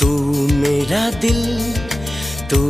तू मेरा दिल तू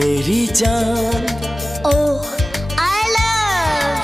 मेरी जान Oh,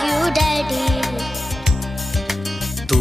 you, Daddy. तू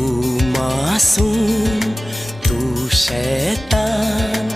मासूम तू शैतान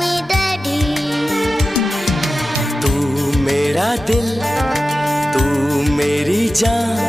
me, Daddy. तू मेरा दिल तू मेरी जान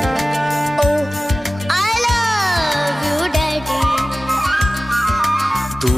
तू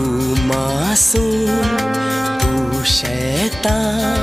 मासूम तू शैतान